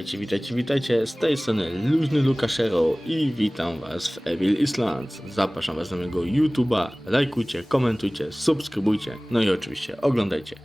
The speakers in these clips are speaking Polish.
Witajcie, witajcie, witajcie. Z tej strony Luźny Lukaszero i witam was w Evil Islands. Zapraszam was na mojego YouTube'a. Lajkujcie, komentujcie, subskrybujcie. No i oczywiście oglądajcie.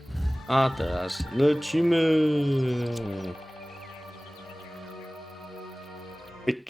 A teraz lecimy. Pyk.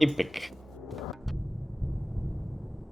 I pyk.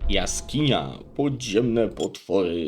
Jaskinia, podziemne potwory.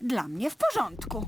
Dla mnie w porządku.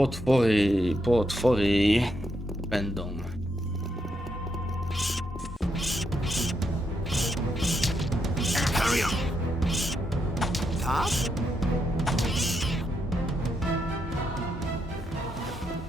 Potwory, potwory będą.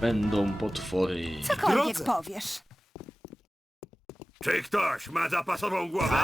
Będą potwory. Cokolwiek powiesz. Czy ktoś ma zapasową głowę?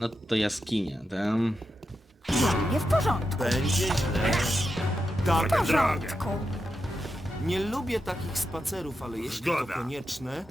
No to jaskinia, tam. Dla mnie w porządku. Będzie źle. Tak, W porządku. nie lubię takich spacerów, ale jeśli to Zgoda. konieczne,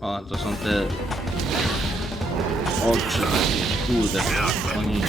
O, to są te oczy takie, kurde. Oni,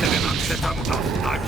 tam dostać.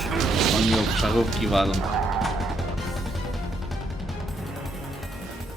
oni obszarówki walą.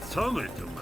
Co my tu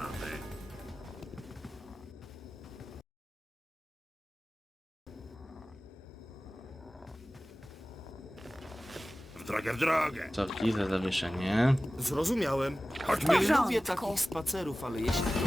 drogę, w drogę. Cofki za zawieszenie. zrozumiałem. Chodźmy. Nie porządku. lubię takich spacerów, ale jeśli to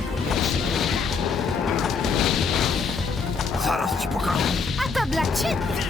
Zaraz ci pokażę. A to dla ciebie.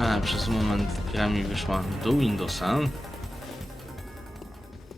A, przez moment gra mi wyszła do Windowsa.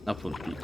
Na pulpit.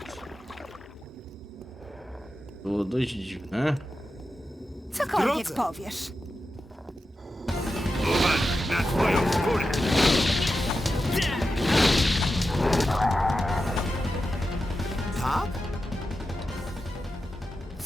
Było dość dziwne. Cokolwiek Drodze. powiesz. Uważaj na twoją skórę.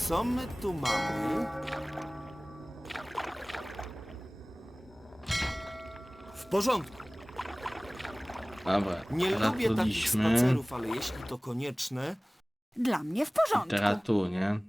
Co my tu mamy? W porządku. Dobra, Nie lubię takich spacerów, ale jeśli to konieczne, Dla mnie w porządku. Teraz tu, nie?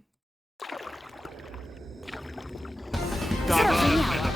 Zrozumiałam.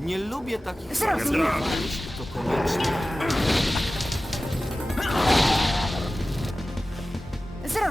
nie lubię takich Zrozumiałam. spacerów, ale jeśli to konieczne,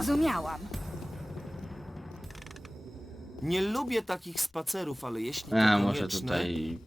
Zrozumiałam. nie lubię takich spacerów, ale jeśli to A, konieczne, może tutaj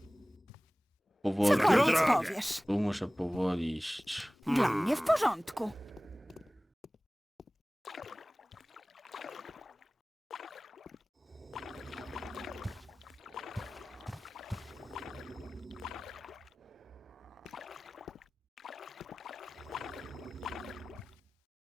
powoli. Cokolwiek powiesz. Tu muszę powoli iść. Dla mnie w porządku.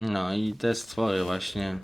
No i te stwory właśnie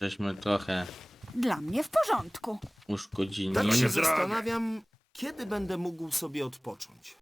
żeśmy trochę Dla mnie w porządku. uszkodzili. Tak się zastanawiam, kiedy będę mógł sobie odpocząć.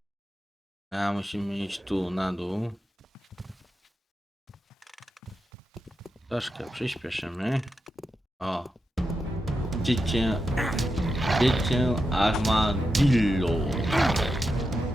A musimy iść tu na dół. Troszkę przyspieszymy. O. Dziecię. Dziecię armadillo.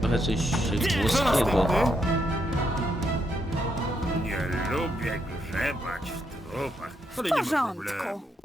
Trochę coś włoskiego. Nie lubię grzebać w trupach. Ale W nie ma porządku. problemu.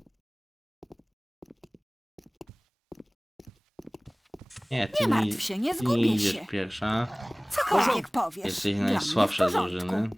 Nie, ty Nie nie, martw się, nie ty zgubię nie idziesz się. pierwsza. Cokolwiek powiesz. Jesteś Dla mnie w najsłabsza z porządku. drużyny.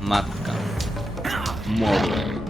Matka. Mother.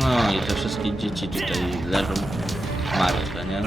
No i te wszystkie dzieci tutaj leżą martwe, nie?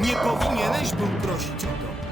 Nie powinieneś był prosić o to.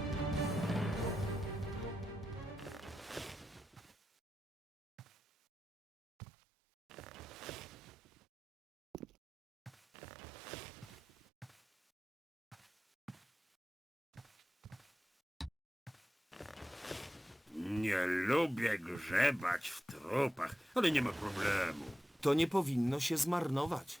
Nie lubię grzebać w trupach. Ale nie ma problemu. To nie powinno się zmarnować.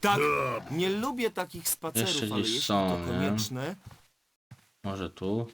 Tak, Dobrze. nie lubię takich spacerów, Jeszcze ale gdzieś jeśli są, to nie? konieczne, Może tu?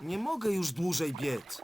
Nie mogę już dłużej biec.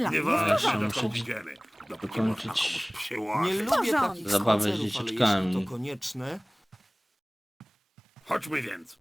Dla mnie w Nieważne, jeszcze porządku. dokończyć komuś Nie przyłożyć. lubię porządku. takich Zabawy z spacerów, ale dzieciaczkami. to konieczne, Chodźmy więc.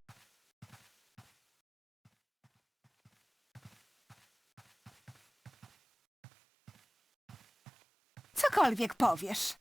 Cokolwiek powiesz.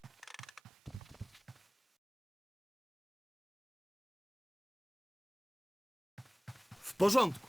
w porządku.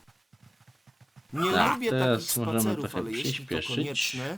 Nie Tak, lubię teraz takich możemy spacerów, trochę ale jeśli to przyspieszyć. konieczne...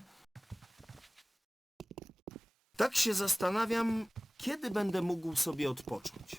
Tak się zastanawiam, kiedy będę mógł sobie odpocząć.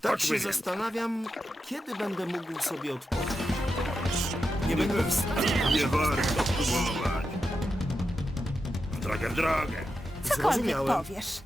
Tak się zastanawiam, kiedy będę mógł sobie odpocząć. Nie będę wstał. Nie warto próbować. W drogę, w drogę. Cokolwiek Zrozumiałem. powiesz.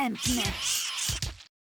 Następny?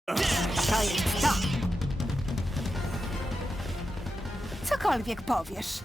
To jest to. Cokolwiek powiesz.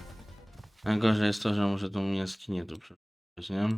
Najgorzej jest to, że muszę tą jaskinię tu przeprowadzić, nie?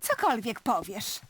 Cokolwiek powiesz.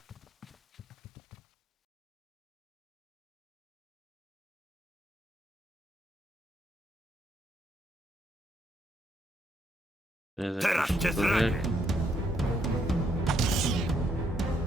To jest Teraz cię człowiek. zranię.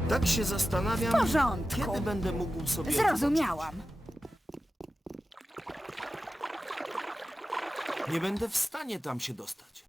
Tak się zastanawiam, W porządku. kiedy będę mógł sobie Zrozumiałam. Nie będę w stanie tam się dostać.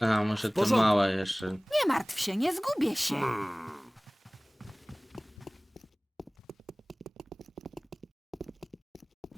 A, może te porządku. małe jeszcze. Nie martw się, nie zgubię się.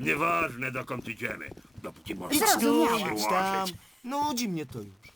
Nieważne dokąd idziemy. Dopóki można Zrozumiałam. komuś Idź tam. Nudzi mnie to już.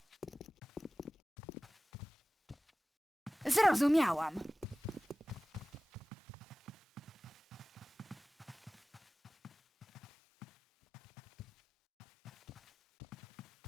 Zrozumiałam.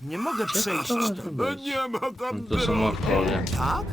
Nie mogę przejść tam. Nie ma tam to są drogi. orkowie. Tak?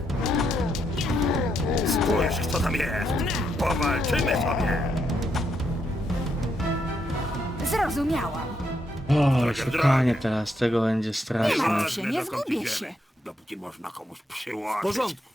Spójrz, kto tam jest. Powalczymy sobie. Zrozumiałam. O, szukanie teraz tego będzie Nie straszne. martw się, nie dokąd zgubię idziemy. się. Dopóki można komuś W przyłożyć. porządku.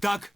Tak.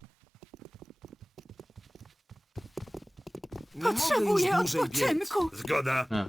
Nie mogę Potrzebuję już dłużej biec. odpoczynku. Zgoda. A,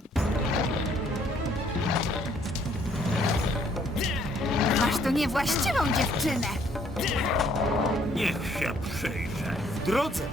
Masz tu niewłaściwą dziewczynę. Niech się przyjrzę. W drodze.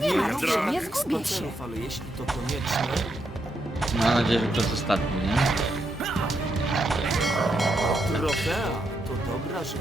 Nie się, nie zgubię się. spacerów, ale jeśli to konieczne, mam nadzieję, że to jest ostatni, nie? trofea to dobra rzecz.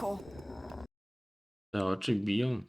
Porządku. Te oczy biją.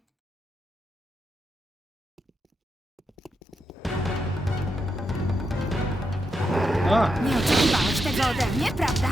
A, Nie oczekiwałeś tego ode mnie, prawda?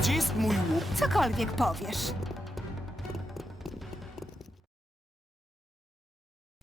Gdzie jest mój łuk? Cokolwiek powiesz.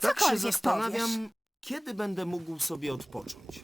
Tak się Cokolwiek zastanawiam, powiesz. kiedy będę mógł sobie odpocząć.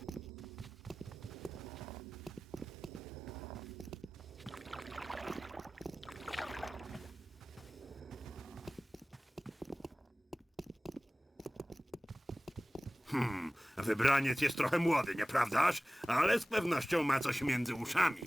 Wybraniec jest trochę młody, nieprawdaż? Ale z pewnością ma coś między uszami.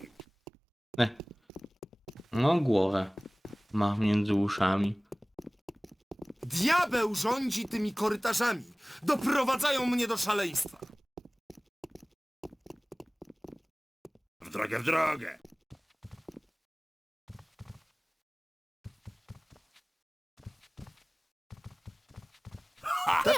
ne. No, głowę. Ma między uszami. Diabeł rządzi tymi korytarzami. Doprowadzają mnie do szaleństwa. W drogę, w drogę.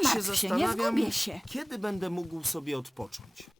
Tak się martw się, nie zastanawiam, zgubię się. kiedy będę mógł sobie odpocząć.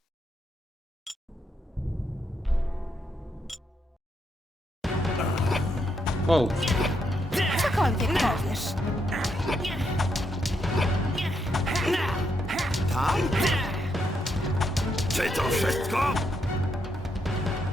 Wow, Cokolwiek powiesz. Tak? Czy to wszystko?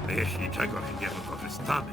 Jeśli czegoś nie wykorzystamy,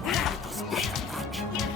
możemy to.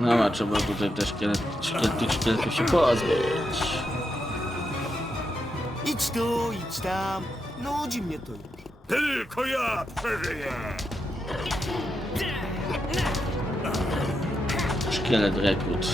No a trzeba tutaj też szkielet, szkielety, szkieletu się pozbyć. Idź tu, idź tam. Nudzi mnie to już. Tylko ja przeżyję! Szkielet rekrut.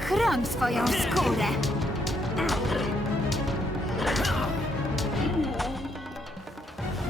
Chroń swoją skórę.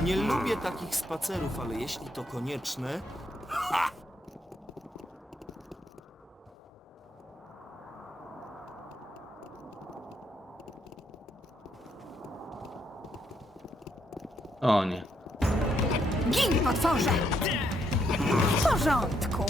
Nie lubię takich spacerów, ale jeśli to konieczne, O nie. Gin, potworze! W porządku.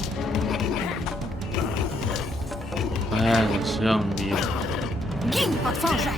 Ją bił. Gin, potworze!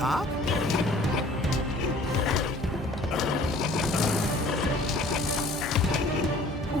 tak?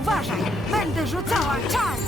Uważaj, będę rzucała czar!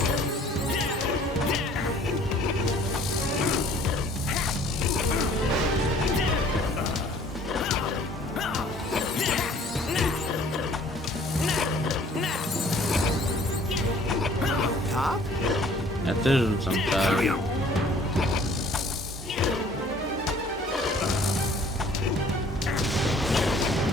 Ja też rzucam.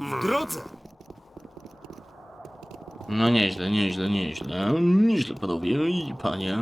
W drodze! No nieźle, nieźle, nieźle. Nieźle panowie i panie.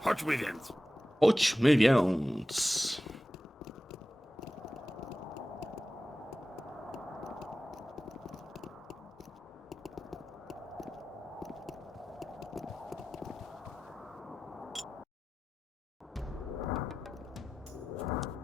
Chodźmy więc. Chodźmy więc.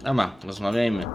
Dobra, rozmawiajmy.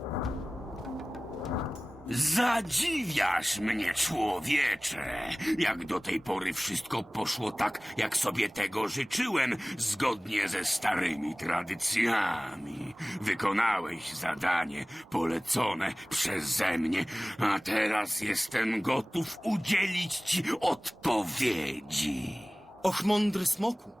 Zadziwiasz mnie, człowiecze! Jak do tej pory wszystko poszło tak, jak sobie tego życzyłem, zgodnie ze starymi tradycjami. Wykonałeś zadanie polecone przeze mnie, a teraz jestem gotów udzielić ci odpowiedzi. Och, mądry smoku!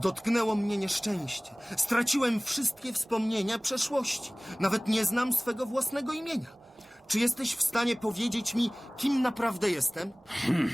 Dotknęło mnie nieszczęście. Straciłem wszystkie wspomnienia przeszłości. Nawet nie znam swego własnego imienia. Czy jesteś w stanie powiedzieć mi, kim naprawdę jestem?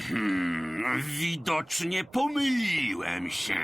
Hmm, widocznie pomyliłem się.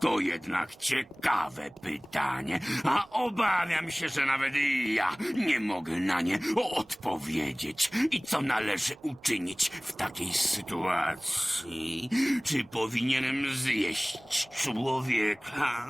To jednak ciekawe pytanie, a obawiam się, że nawet ja nie mogę na nie odpowiedzieć. I co należy uczynić w takiej sytuacji? Czy powinienem zjeść człowieka?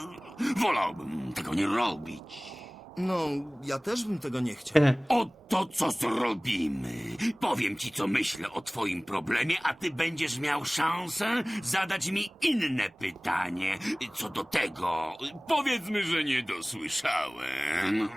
Wolałbym tego nie robić. No, ja też bym tego nie chciał. Oto co zrobimy. Powiem ci, co myślę o twoim problemie, a ty będziesz miał szansę zadać mi inne pytanie. Co do tego, powiedzmy, że nie dosłyszałem.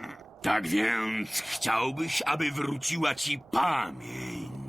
Tak więc chciałbyś, aby wróciła ci pamięć.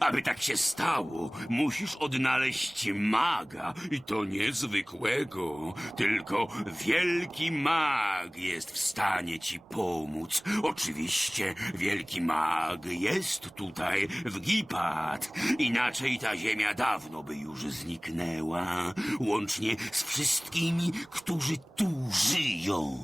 Aby tak się stało, musisz odnaleźć maga i to niezwykłego. Tylko wielki mag jest w stanie ci pomóc. Oczywiście wielki mag jest tutaj w Gipat. Inaczej ta ziemia dawno by już zniknęła, łącznie z wszystkimi, którzy tu żyją.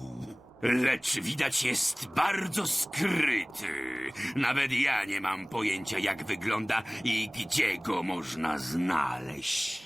Lecz widać jest bardzo skryty. Nawet ja nie mam pojęcia, jak wygląda i gdzie go można znaleźć.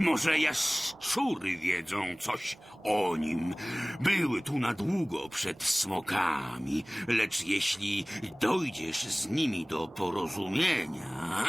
Może jaszczury wiedzą coś o nim. Były tu na długo przed smokami, lecz jeśli dojdziesz z nimi do porozumienia,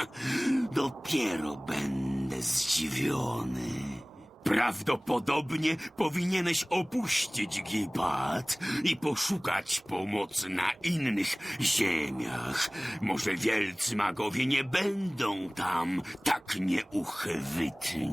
dopiero będę zdziwiony. Prawdopodobnie powinieneś opuścić Gibat i poszukać pomocy na innych ziemiach. Może wielcy magowie nie będą tam tak nieuchwytni.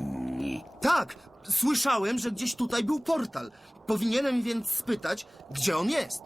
Tak, słyszałem, że gdzieś tutaj był portal. Powinienem więc spytać, gdzie on jest.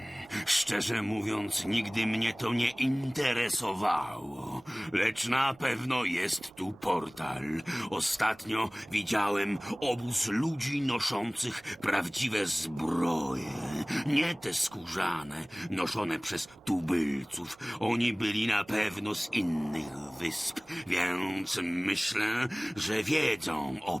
Szczerze mówiąc, nigdy mnie to nie interesowało. Lecz na pewno jest tu portal. Ostatnio widziałem obóz ludzi noszących prawdziwe zbroje. Nie te skórzane, noszone przez tubylców. Oni byli na pewno z innych wysp, więc myślę, że wiedzą o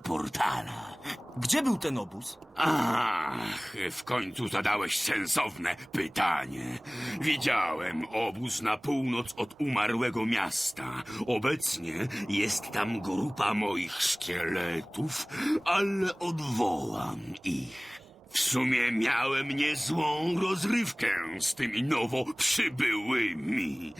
portalach. Gdzie był ten obóz? Ach, w końcu zadałeś sensowne pytanie. Widziałem obóz na północ od umarłego miasta. Obecnie jest tam grupa moich szkieletów, ale odwołam ich. W sumie miałem niezłą rozrywkę z tymi nowo przybyłymi.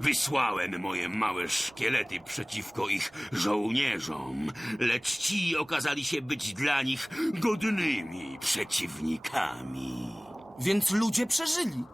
Wysłałem moje małe szkielety przeciwko ich żołnierzom, lecz ci okazali się być dla nich godnymi przeciwnikami. Więc ludzie przeżyli.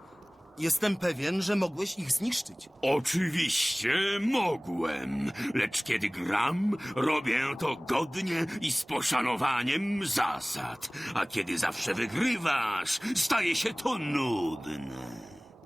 Jestem pewien, że mogłeś ich zniszczyć. Oczywiście mogłem, lecz kiedy gram, robię to godnie i z poszanowaniem zasad. A kiedy zawsze wygrywasz, staje się to nudne.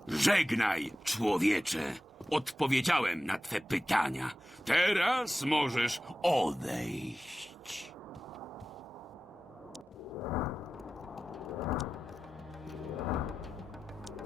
Żegnaj, człowiecze. Odpowiedziałem na twe pytania. Teraz możesz odejść.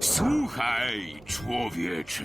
Słuchaj, człowiecze.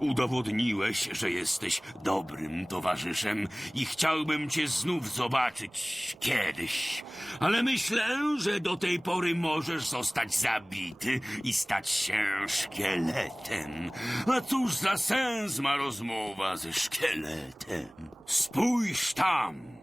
Udowodniłeś, że jesteś dobrym towarzyszem i chciałbym cię znów zobaczyć kiedyś. Ale myślę, że do tej pory możesz zostać zabity i stać się szkieletem. A cóż za sens ma rozmowa ze szkieletem? Spójrz tam.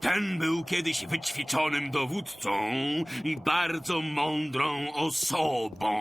Ten był kiedyś wyćwiczonym dowódcą i bardzo mądrą osobą,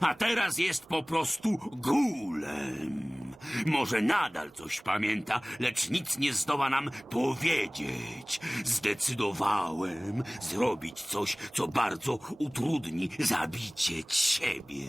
a teraz jest po prostu gulem. Może nadal coś pamięta, lecz nic nie zdoła nam powiedzieć. Zdecydowałem zrobić coś, co bardzo utrudni zabicie ciebie.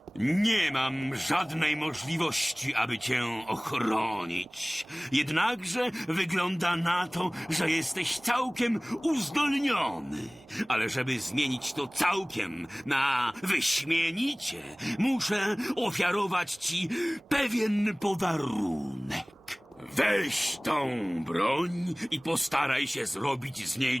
Nie mam żadnej możliwości, aby cię ochronić. Jednakże wygląda na to, że jesteś całkiem uzdolniony. Ale żeby zmienić to całkiem na wyśmienicie, muszę ofiarować ci pewien podarunek. Weź tą broń i postaraj się zrobić z niej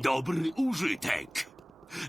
dobry użytek.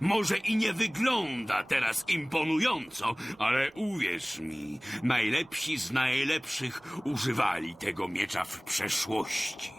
Może i nie wygląda teraz imponująco, ale uwierz mi, najlepsi z najlepszych używali tego miecza w przeszłości.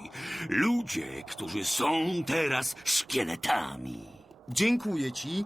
Ludzie, którzy są teraz szkieletami. Dziękuję ci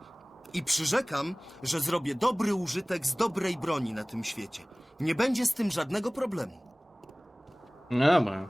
i przyrzekam, że zrobię dobry użytek z dobrej broni na tym świecie. Nie będzie z tym żadnego problemu. No dobra.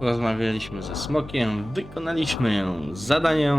Rozmawialiśmy ze Smokiem, wykonaliśmy zadanie,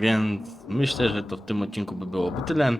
więc myślę, że to w tym odcinku by byłoby tyle.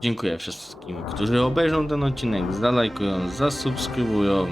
Dziękuję wszystkim, którzy obejrzą ten odcinek, zalajkują, zasubskrybują,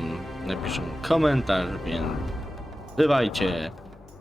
napiszą komentarz, więc bywajcie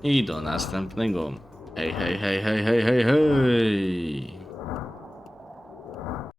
i do następnego. Hej, hej, hej, hej, hej, hej, hej!